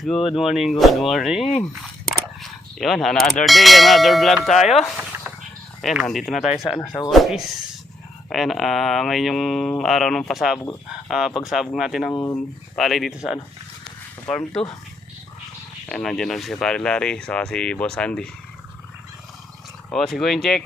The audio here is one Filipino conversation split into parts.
Good morning, good morning. Yun, another day, another vlog tayo. Ayan, nandito na tayo sa, ano, sa office. Ayan, ah, ngayon yung araw ng pasabog, ah, pagsabog natin ng palay dito sa ano, sa farm 2. Ayan, nandiyan na si Pare Larry, saka si Boss Andy. O, si Gwen Check.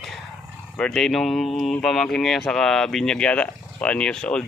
Birthday nung pamangkin ngayon, saka binyag yata. 1 years old.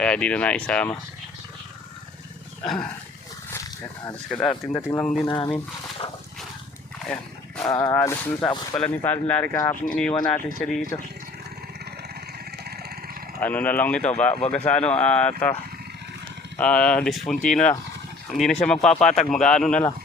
Kaya di na naisama. Ayan, halos kadating dating lang din namin. Ayan, ah, halos natapos pala ni Parin Larry kahapon iniwan natin siya dito. Ano na lang nito, ba baga sa ano, uh, uh, dispunti na lang. Hindi na siya magpapatag, mag-ano na lang.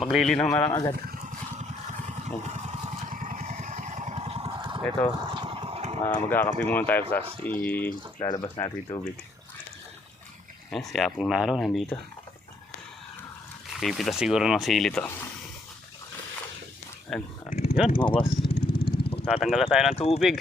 Maglilinang na lang agad. Ito, ah, magkakape muna tayo plus ilalabas natin yung tubig. Ayan, si Apong Naro nandito. Pipitas siguro ng sili to. Ayan, yun mga boss. Tatanggal na tayo ng tubig.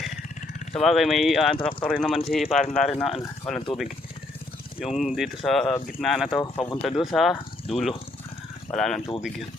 Sa bagay may uh, tractor rin naman si Parin Larry na ano, walang tubig. Yung dito sa gitna na to, papunta doon sa dulo. Wala nang tubig yun.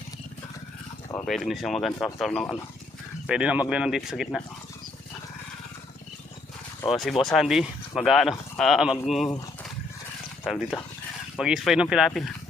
So, pwede na siyang mag-tractor ng ano. Pwede na maglinan dito sa gitna. O si Boss Andy, mag-ano, ah, mag tawag dito. Mag-spray ng pilapil.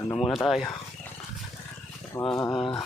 Ano na muna tayo. Ah,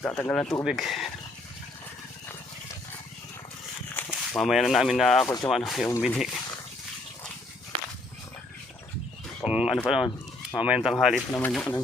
tatanggal ng tubig. Mamaya na namin nakakot yung ano, yung binhi. Pang ano pa naman, mamaya tanghali pa naman yung ano.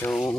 Yung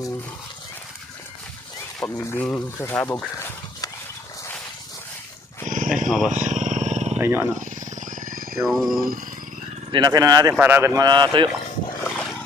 pag sasabog. Eh, mga boss. Ayun yung ano. Yung linaki na natin para agad matuyo.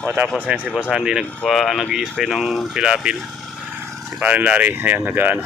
O tapos ayun si Boss Andy nag, uh, nag-i-spray ng pilapil. Si Parin Larry, ayan, nag ano.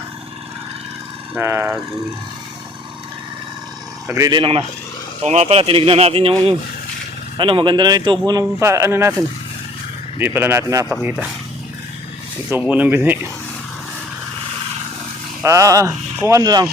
Nag Nagrili lang na. O nga pala, tinignan natin yung ano, maganda na yung tubo ng pa, ano natin. Hindi pala natin napakita. Yung tubo ng binhi. Ah, kung ano lang.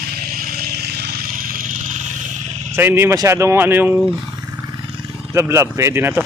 Sa hindi masyadong ano yung lablab, pwede na to.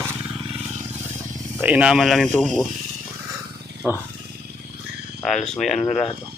Kainaman lang yung tubo. Oh. Halos may ano na lahat. Oh.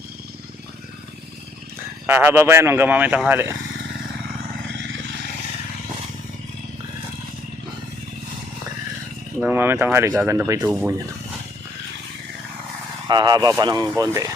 Hahaba pa yan hanggang mamay tanghali. Hanggang mamay tanghali, gaganda pa yung tubo niya. Hahaba pa ng konti.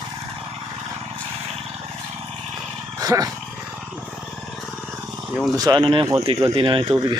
yung doon sa ano na yun, konti-konti na yung tubig.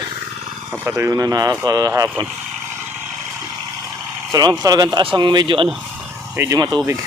Napatuyo na nakakahapon. So lang talagang taas ang medyo ano, medyo matubig.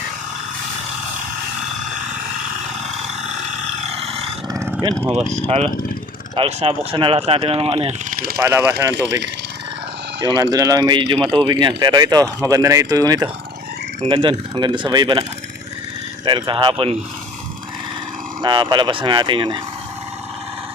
Yun, mga boss. Hala, halos nabuksan na lahat natin ng ano yan. Palabasan ng tubig. Yung nandun na lang medyo matubig niyan. Pero ito, maganda na ito yung ito. Hanggang doon, hanggang doon sa bayba na. Dahil kahapon, na palabas na natin yun eh.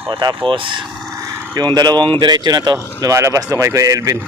O tapos, yung dalawang diretso na to, lumalabas doon kay Kuya Elvin.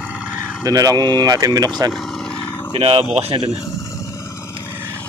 Doon na lang natin binuksan. Pinabukas niya doon.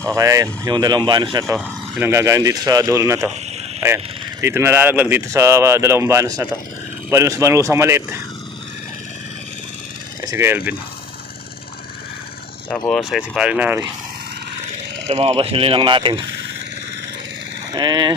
O kaya yung dalawang banos na to, yun ang gagawin dito sa dulo na to. Ayan, dito nalalaglag dito sa dalawang banos na to. Banus-banusang maliit. Ay si Elvin. Tapos ay si Parinari. Ito mga basilin lang natin. Eh,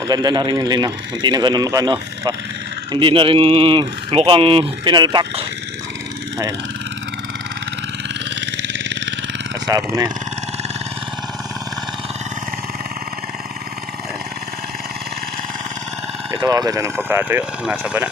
maganda na rin yung linang. Hindi na ganun ka no. Pa, hindi na rin mukhang pinalpak. Ayan. Kasabog na yan. Ayan. Ito agad ng pagkatuyo. Nasa bana.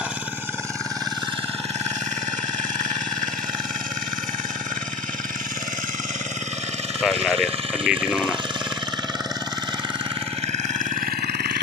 Parang na rin. Naglidinong na.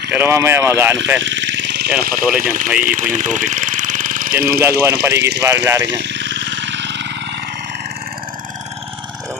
Pero mamaya mag-ano pa yan. Yan, katulad yan. May ipon yung tubig. Yan yung gagawa ng paligid si parang lari niya.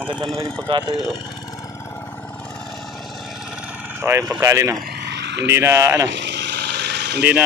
Pero maganda na rin yung pagkatuyo. Saka yung pagkalinaw. Hindi na, ano, hindi na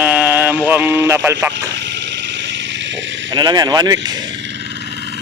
mukhang napalpak. Ano lang yan, one week.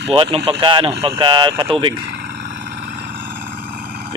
Buhat ng pagka, ano, pagka patubig.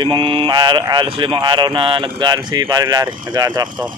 Limang araw, alos limang araw na nag si Pare Larry, nag-traktor.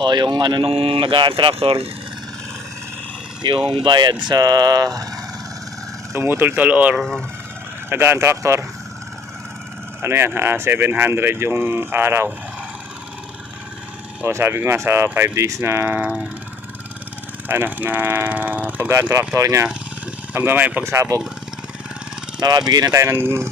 o yung ano nung nag-tractor yung bayad sa tumutultol or nag-tractor ano yan ah, 700 yung araw. O sabi ko nga sa 5 days na ano na pag-tractor niya hanggang ngayon pagsabog nakabigay na tayo ng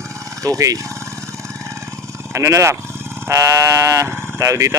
2k ano na lang ah tawag dito?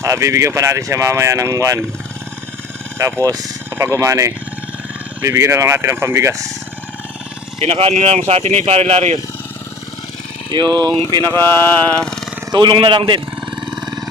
Ah bibigyan pa natin siya mamaya ng 1 tapos kapag umani bibigyan na lang natin ng pambigas. Pinakaano na lang sa atin ni pare Larry yun. Yung pinaka tulong na lang din.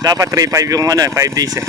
Dapat 3.5 yung ano 5 days eh.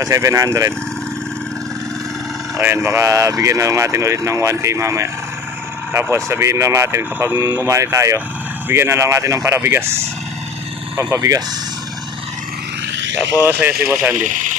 Sa 700 ayan baka bigyan na lang natin ulit ng 1k mamaya. Tapos sabihin lang natin kapag umani tayo bigyan na lang natin ng parabigas. Pampabigas. Tapos ay si Boss Andy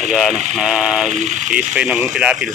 nag ano nag i-spray ng tilapil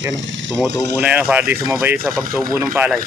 yan tumutubo na yan para di sumabay sa pagtubo ng palay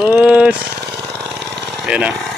Bus. Yan na.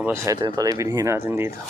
Yan, habas. Ito yung pala binhi natin dito.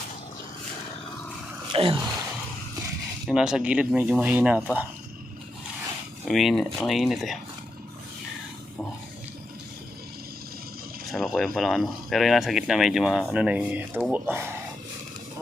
Ayan. Yung nasa gilid medyo mahina pa. Mainit, mainit eh. Oh. Sa loko yan palang ano. Pero yung nasa gitna medyo ma, ano na eh, tubo.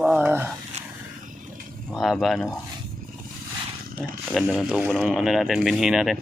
Ma, mahaba no. Eh, maganda ng tubo ng ano natin, binhi natin.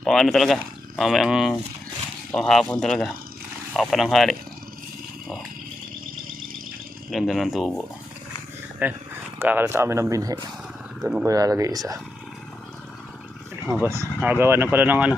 Pang ano talaga, mamayang panghapon talaga. Ako pa ng hari. Ganda ng tubo. Eh, kakalata kami ng binhi. Doon ko ilalagay isa. Oh, boss, nakagawa na pala ng ano.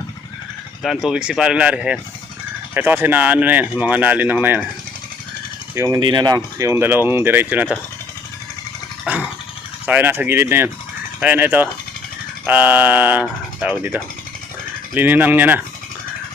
Daan tubig si paring Larry. Ayan. Ito kasi na ano na yan, mga nalinang na yan. Yung hindi na lang, yung dalawang diretso na to. Saka nasa gilid na yun. Ayan, ito. Ah, tawag dito. Lininang niya na.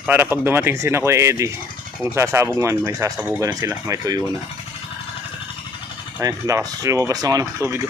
Para pag dumating si na Kuya Eddie, kung sasabog man, may sasabugan na sila. May tuyo na. Ayan, lakas lumabas ng ano, tubig.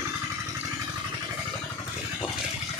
Oh,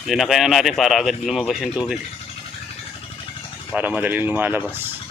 linakayan na natin para agad lumabas yung tubig. Para madaling lumalabas.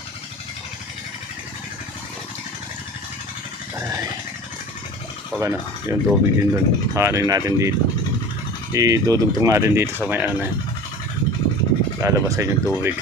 Ay. Pag ano, yung tubig din doon. Haanin natin dito idudugtong natin dito sa may ano na yan lalabasan yung tubig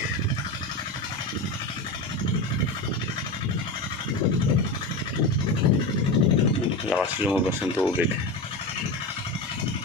lakas lumabas ng tubig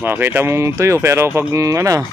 makita mong tuyo pero pag ano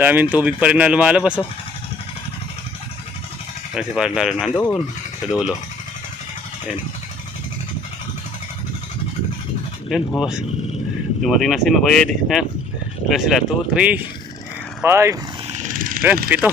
daming tubig pa rin na lumalabas oh kasi parang lalo nandoon sa dulo ayun yun lumabas dumating na si Kuya yan Ilan sila? 2, 3, 5, Ayan, pito.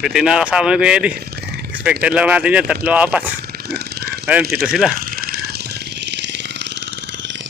Pito yung nakakasama ni Kuya Eddie. Expected lang natin yan, tatlo, apat. Ayan, pito sila.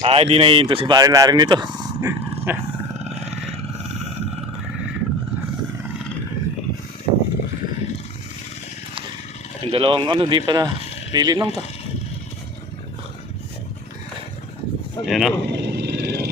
Ay, di na hinto si Pare Larin nito. yung dalawang ano, di pa na pili lang to. Yan o.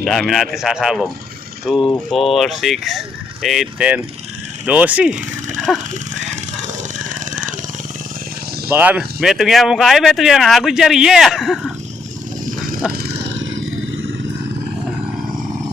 Dami natin sasabog. 2, 4, 6, 8, 10, 12. Baka metong yan mong kaya, metong yan hagod dyan, yeah!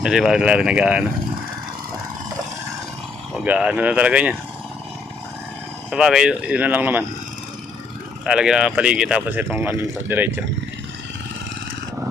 Kasi parang lari nag-ano. Mag-ano na talaga niya. Sabagay, yun na lang naman. Lalagyan na ng paligid tapos itong ano sa diretso.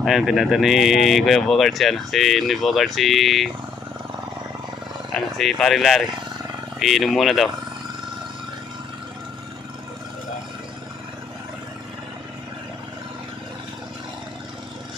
Ayan, pinata ni Kuya Bogart si, ano, si, ni Bogart si, ano, si Paring Larry. Iinom muna daw.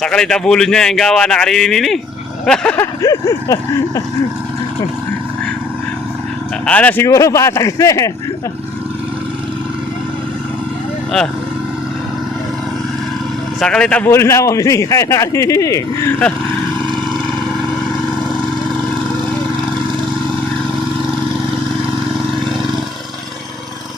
Sa kalita bulod niya yung gawa na kaninini. Ah, Ala siguro patag na eh. ah. Sa kalitabol na mo binigay na kanini. Eh.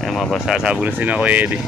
Ayan eh, mga basa, sabog na sinako eh.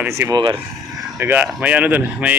Natin si Bogar. May ano dun, may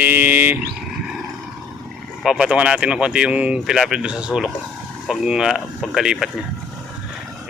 papatungan natin ng konti yung pilapil doon sa sulok pag ah, pagkalipat niya.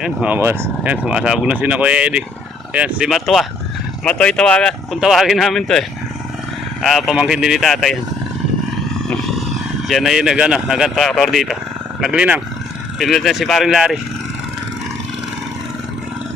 Yan, mga boss. Yan, sumasabog na si na Kuya Eddie. Yan, si Matwa. Matwa yung tawagan. Kung tawagin namin to eh. Ah, pamangkin din ni tatay yan. Yan na yun nag, ano, nag-tractor dito. Naglinang. Pinulit na si paring Larry.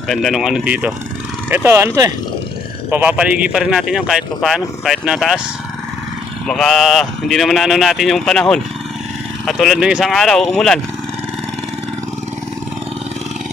Ganda nung ano dito. Ito, ano to eh. Papapaligi pa rin natin yung kahit pa paano. Kahit na taas. Baka hindi naman ano natin yung panahon. At tulad ng isang araw, umulan.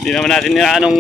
Hindi naman natin na anong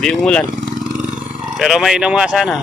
hindi umulan. Pero may inam nga sana.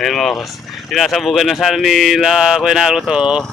Ayun mga boss. Sinasabugan na sana nila Kuya Naro to.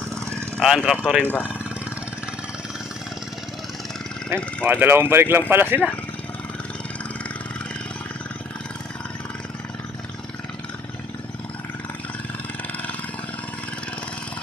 Ah, ang traktorin pa. Eh, mga dalawang balik lang pala sila.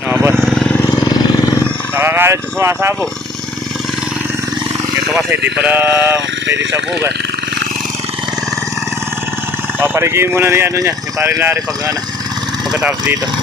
Mga boss. Nakakalit sa sumasabog. Ito kasi di para pwede sabugan. Papaligin muna ni ano niya, ni Parin Larry pag ano, pagkatapos dito.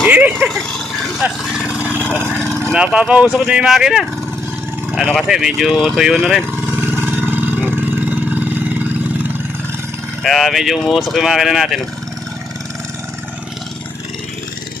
Eh. Napapausok na yung makina. Ano kasi, medyo tuyo na rin. Hmm. Kaya medyo umuusok yung makina natin.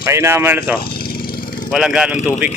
Painaman na to. Walang ganong tubig.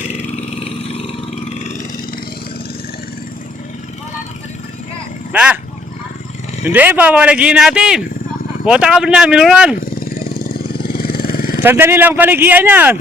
Na! Hindi, papaligyan natin! Bota ka ba namin, Ron? Sandali lang paligyan yan!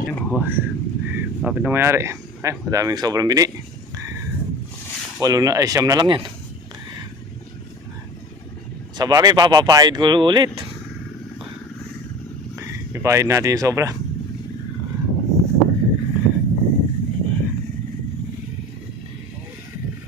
Ayun, boss. Kapit na mayari. Ay, madaming sobrang bini. Walo na, ay siyam na lang yan. Sa bagay, papapahid ko ulit. Ipahid natin yung sobra.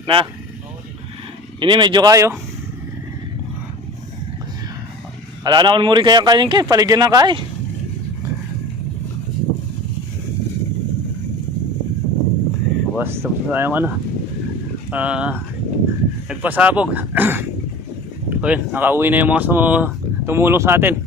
Na. Ini medyo kayo. Ala na mo rin kaya kanyang kay paligyan na kay. Basta tayo ano. Ah, nagpasabog. Ayun, nakauwi na yung mga tumulong sa atin.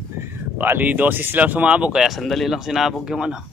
Bali, dosis lang sumabog kaya sandali lang sinabog yung ano.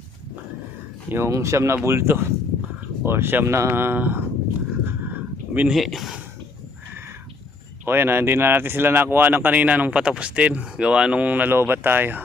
Yung siyam na bulto or siyam na binhi. O yan, ah, hindi na natin sila nakuha ng kanina nung patapos din. Gawa nung nalobat tayo.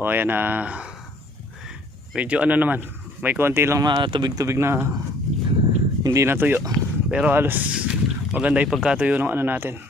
O yan na medyo ano naman, may konti lang na tubig-tubig na hindi natuyo. Pero halos maganda yung pagkatuyo ng ano natin.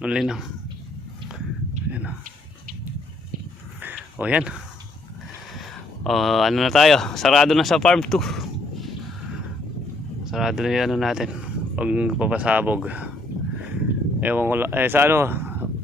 Nung linang. Ayan. O yan. O, ano na tayo? Sarado na sa farm 2. Sarado na yung ano natin. Pag papasabog. Ewan ko lang. Eh, sa ano,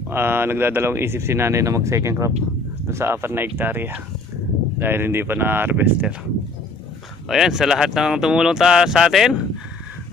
ah, nagdadalawang isip si nanay na mag second crop doon sa apat na hektarya. Dahil hindi pa na-harvester. O yan, sa lahat ng tumulong ta sa atin.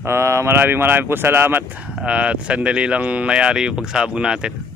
ah, maraming maraming po salamat. At sandali lang nayari yung pagsabog natin.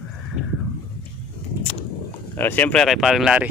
Uh, Siyempre kay parang Larry.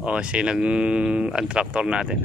O siya nag ang tractor natin.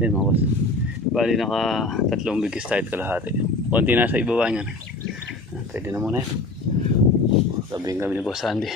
Yan mga boss. Bali naka tatlong bigis tayo kalahati. Konti na sa ibaba niyan. Pwede na muna yan. Sabihin kami ni Boss Andy.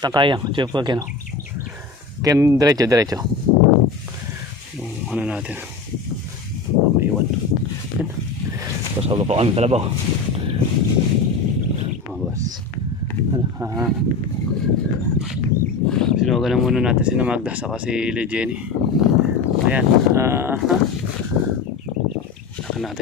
Tangkayang. Diyan po kano. Ken diretso, diretso. Yung ano natin. Oh, may iwan. Yan. Pasalo pa kami kalabaw. Mga boss. Ano, Sinuwagan na muna natin si Magda saka si Jenny. Ayan. Ah,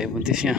yung buntis niya.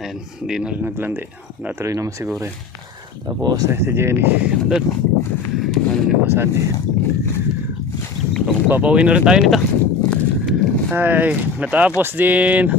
Ayan. Hindi na rin naglandi. Natuloy naman siguro yan. Tapos eh, si Jenny. Doon. Ano ni Mas Andy. So, magpapauwi na rin tayo nito. Ay, natapos din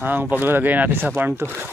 ang paglalagay natin sa farm 2.